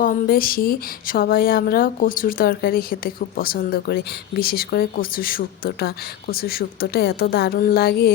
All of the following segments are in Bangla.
কম বেশি সবাই আমরা কচুর তরকারি খেতে খুব পছন্দ করি। বিশেষ করে কচুর শুক্তটা। কচুর শুক্তটা এত দারুণ লাগে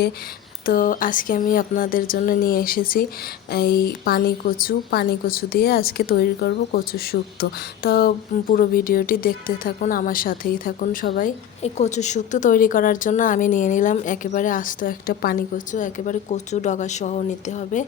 তো আজকে আমি আপনাদের জন্য নিয়ে এসেছি এই পানি কচু। পানি কচু দিয়ে আজকে তৈরি করব কচু শুক্তো। তো পুরো ভিডিওটি দেখতে থাকুন, আমার সাথেই থাকুন সবাই। এই কচু শুক্তো তৈরি করার জন্য আমি নিয়ে নিলাম একেবারে আস্ত একটা পানি কচু, একেবারে কচু ডগা সহ নিতে হবে।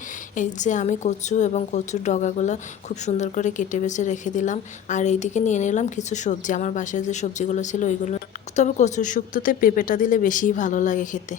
এই যে আমি কচু এবং কচুর ডগাগুলো খুব সুন্দর করে কেটে বেছে রেখে দিলাম। আর এইদিকে নিয়ে নিলাম কিছু সবজি, আমার বাসায় যে সবজিগুলো ছিল ওইগুলো। তবে কচুর শুক্তোতে পেঁপেটা দিলে বেশিই ভালো লাগে খেতে।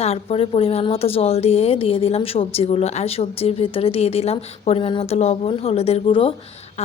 তারপরে পরিমাণ মতো জল দিয়ে দিয়ে দিলাম সবজিগুলো। আর সবজির ভিতরে দিয়ে দিলাম পরিমাণ মতো লবণ, হলুদের গুঁড়ো,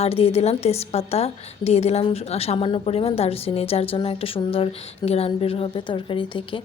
আর দিয়ে দিলাম তেজপাতা, দিয়ে দিলাম সামান্য পরিমাণ দারুচিনি, যার জন্য একটা সুন্দর গ্রান বের হবে তরকারি থেকে।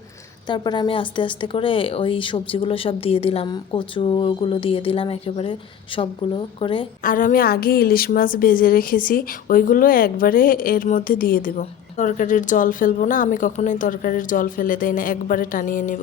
তারপর আমি আস্তে আস্তে করে ওই সবজিগুলো সব দিয়ে দিলাম, কচুগুলো দিয়ে দিলাম একেবারে সবগুলো করে। আর আমি আগে ইলিশ মাছ ভেজে রেখেছি, ওইগুলো একবারে এর মধ্যে দিয়ে দেব। তরকারির জল ফেলব না, আমি কখনোই তরকারির জল ফেলে দেই না, একবারে টানিয়ে নেব।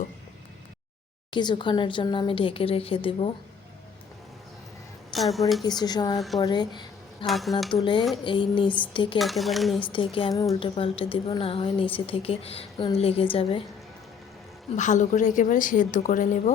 কিছুক্ষণের জন্য আমি ঢেকে রেখে দেব। তারপরে কিছু সময় পরে ঢাকনা তুলে এই নিচ থেকে, একেবারে নিচ থেকে আমি উল্টে পাল্টে দিব, না হয় নিচে থেকে লেগে যাবে। ভালো করে একেবারে সেদ্ধ করে নেব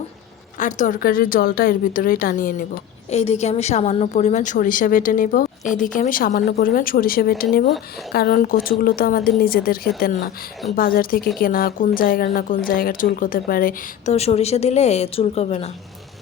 আর তরকারির জলটা এর ভিতরেই টানিয়ে নেব। এইদিকে আমি সামান্য পরিমাণ সরিষা বেটে নেব। এইদিকে আমি সামান্য পরিমাণ সরিষা বেটে নেব, কারণ কচুগুলো তো আমাদের নিজেদের খেতেন না। বাজার থেকে কেনা, কোন জায়গার না কোন জায়গার চুলকোতে পারে। তো সরিষা দিলে চুলকবে না।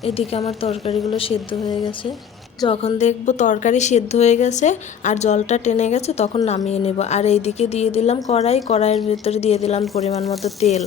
এদিকে আমার তরকারিগুলো সেদ্ধ হয়ে গেছে। যখন দেখব তরকারি সেদ্ধ হয়ে গেছে আর জলটা টেনে গেছে, তখন নামিয়ে নেব। আর এইদিকে দিয়ে দিলাম কড়াই, কড়াইয়ের ভিতরে দিয়ে দিলাম পরিমাণ মতো তেল।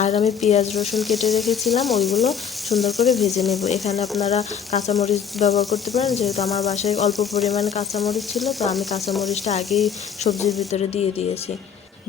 আর আমি পেঁয়াজ রসুন কেটে রেখেছিলাম, ওইগুলো সুন্দর করে ভেজে নেব। এখানে আপনারা কাঁচামরিচ ব্যবহার করতে পারেন, যেহেতু আমার বাসায় অল্প পরিমাণে কাঁচামরিচ ছিল, তো আমি কাঁচামরিচটা আগেই সবজির ভিতরে দিয়ে দিয়েছি।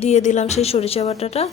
দিয়ে দিলাম সেই সরিষা বাটাটা।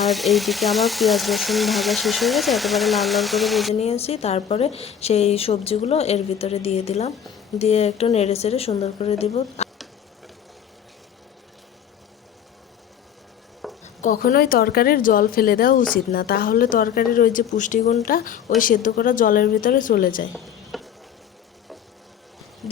আর এইদিকে আমার পেঁয়াজ, রসুন ভাজা শেষ হয়ে গেছে, একেবারে লাল লাল করে ভেজে নিয়েছি তারপরে সেই সবজিগুলো এর ভিতরে দিয়ে দিলাম। দিয়ে একটু নেড়ে চেড়ে সুন্দর করে দিব। কখনোই তরকারির জল ফেলে দেওয়া উচিত না। তাহলে তরকারির ওই যে পুষ্টিগুণটা, ওই সেদ্ধ করা জলের ভিতরে চলে যায়।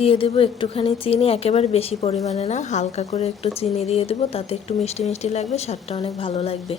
দিয়ে দেবো একটুখানি চিনি, একেবারে বেশি পরিমাণে না, হালকা করে একটু চিনি দিয়ে দেবো, তাতে একটু মিষ্টি মিষ্টি লাগবে, স্বাদটা অনেক ভালো লাগবে।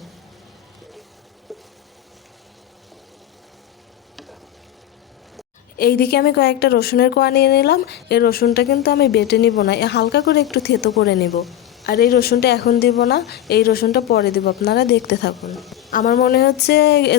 এইদিকে আমি কয়েকটা রসুনের কোয়া নিয়ে নিলাম, এই রসুনটা কিন্তু আমি বেটে নিব না হালকা করে একটু থেতো করে নেব। আর এই রসুনটা এখন দিব না, এই রসুনটা পরে দেবো, আপনারা দেখতে থাকুন। আমার মনে হচ্ছে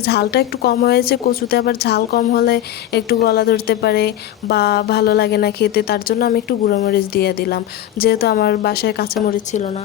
ঝালটা একটু কম হয়েছে, কচুতে আবার ঝাল কম হলে একটু গলা ধরতে পারে বা ভালো লাগে না খেতে, তার জন্য আমি একটু গুঁড়ো মরিচ দিয়ে দিলাম, যেহেতু আমার বাসায় কাঁচামরিচ ছিল না।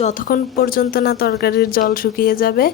যতক্ষণ পর্যন্ত না তরকারির জল শুকিয়ে যাবে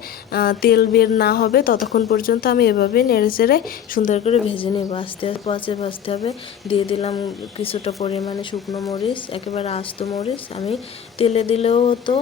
তেল বের না হবে, ততক্ষণ পর্যন্ত আমি এভাবে নেড়ে চেড়ে সুন্দর করে ভেজে নেব। আস্তে পচে ভাজতে হবে। দিয়ে দিলাম কিছুটা পরিমাণে শুকনো মরিচ, একেবারে আস্ত মরিচ। আমি তেলে দিলেও হতো,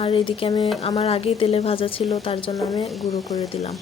আর এদিকে আমি, আমার আগেই তেলে ভাজা ছিল, তার জন্য আমি গুঁড়ো করে দিলাম।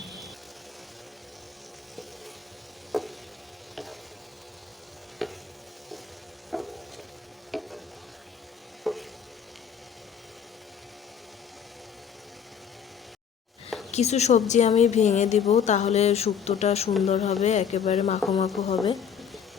কিছু সবজি আমি ভেঙে দিব, তাহলে শুক্তোটা সুন্দর হবে, একেবারে মাখো মাখো হবে।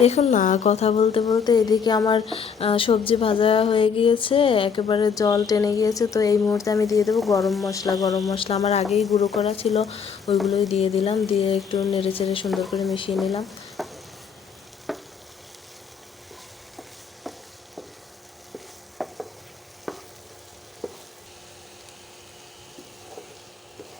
দেখুন না, কথা বলতে বলতে এদিকে আমার সবজি ভাজা হয়ে গিয়েছে, একেবারে জল টেনে গিয়েছে, তো এই মুহূর্তে আমি দিয়ে দেবো গরম মশলা। গরম মশলা আমার আগেই গুঁড়ো করা ছিল, ওইগুলোই দিয়ে দিলাম, দিয়ে একটু নেড়ে চেড়ে সুন্দর করে মিশিয়ে নিলাম।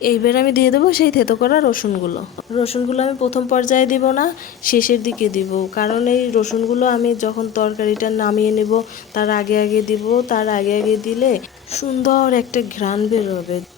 এইবার আমি দিয়ে দেবো সেই থেতো করা রসুনগুলো। রসুনগুলো আমি প্রথম পর্যায়ে দিব না, শেষের দিকে দিব। কারণ এই রসুনগুলো আমি যখন তরকারিটা নামিয়ে নেব, তার আগে আগে দিব, তার আগে আগে দিলে সুন্দর একটা ঘ্রাণ বের হবে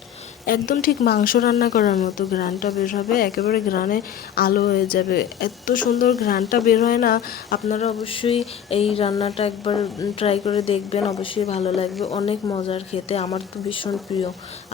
একদম ঠিক মাংস রান্না করার মতো ঘ্রাণটা বের হবে, একেবারে ঘ্রাণে আলো হয়ে যাবে। এত সুন্দর ঘ্রাণটা বের হয় না, আপনারা অবশ্যই এই রান্নাটা একবার ট্রাই করে দেখবেন, অবশ্যই ভালো লাগবে, অনেক মজার খেতে, আমার তো ভীষণ প্রিয়।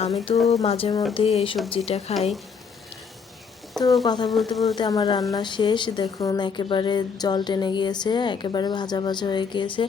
আমি তো মাঝে মধ্যেই এই সবজিটা খাই। তো কথা বলতে বলতে আমার রান্না শেষ। দেখুন, একেবারে জল টেনে গিয়েছে, একেবারে ভাজা ভাজা হয়ে গিয়েছে।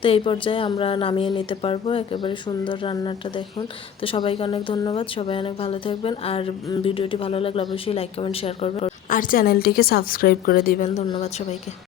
তো এই পর্যায়ে আমরা নামিয়ে নিতে পারব একেবারে সুন্দর রান্নাটা, দেখুন। তো সবাইকে অনেক ধন্যবাদ, সবাই অনেক ভালো থাকবেন। আর ভিডিওটি ভালো লাগলে অবশ্যই লাইক, কমেন্ট, শেয়ার করবেন। আর চ্যানেলটিকে সাবস্ক্রাইব করে দিবেন। ধন্যবাদ সবাইকে।